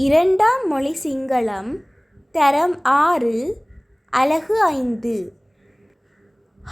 இரண்டாம் மொழி சிங்களம் தரம் ஆறு அலகு ஐந்து.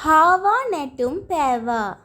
ஹாவா நெட்டும் பேவா.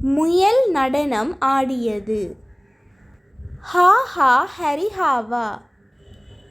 முயல் நடனம் ஆடியது. ஹா ஹா ஹரி ஹாவா.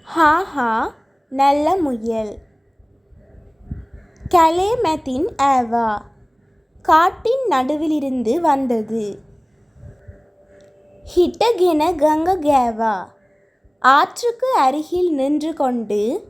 ஹா ஹா நல்ல முயல். கலேமத்தின் ஆவா காட்டின் நடுவிலிருந்து வந்தது. ஹிட்டகின கங்க கேவா ஆற்றுக்கு அருகில் நின்று கொண்டு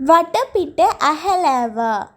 வட்டப்பிட்ட அகலேவா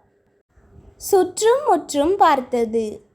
சுற்றும் முற்றும் பார்த்தது.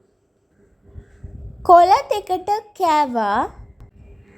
கொல தெக்கட்ட கேவா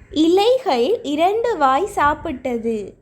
இலைகள் இரண்டு வாய் சாப்பிட்டது.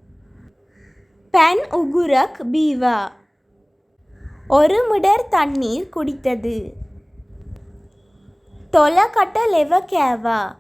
பென் உகுரக் பீவா ஒரு மிடர் தண்ணீர் குடித்தது. தொலகட்ட லெவ கேவா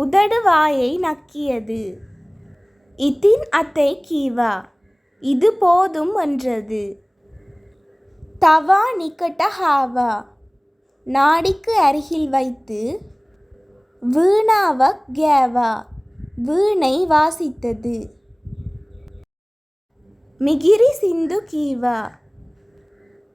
உதடு வாயை நக்கியது. இதின் அத்தை கீவா இது போதும் என்றது. தவா நிக்கட்ட ஹாவா நாடிக்கு அருகில் வைத்து வீணாவக் கேவா வீணை வாசித்தது. மிகிரி சிந்து கீவா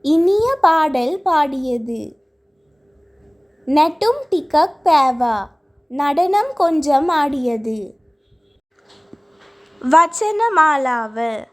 இனிய பாடல் பாடியது. நெட்டும் டிக்கக் பேவா நடனம் கொஞ்சம் ஆடியது. வச்சனமாலாவு.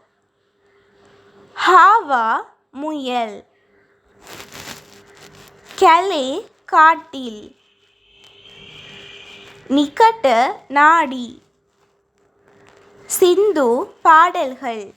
ஹாவா முயல். கலே காட்டில். நிக்கட்ட நாடி. சிந்து பாடல்கள்.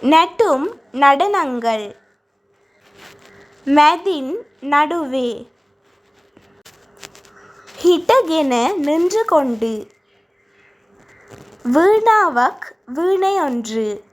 நெட்டும் நடனங்கள். மெதின் நடுவே. ஹிட்டகென நின்று கொண்டு. வீணாவக் வீணை ஒன்று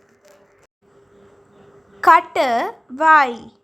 கட்ட வாய்.